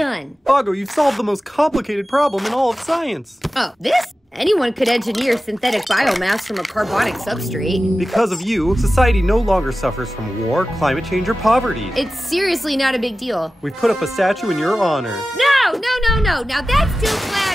done. Boggo, you've solved the most complicated problem in all of science. Oh, this? Anyone could engineer synthetic biomass from a carbonic substrate. Because of you, society no longer suffers from war, climate change, or poverty. It's seriously not a big deal. We've put up a statue in your honor. No, no, no, no. Now that's too flat.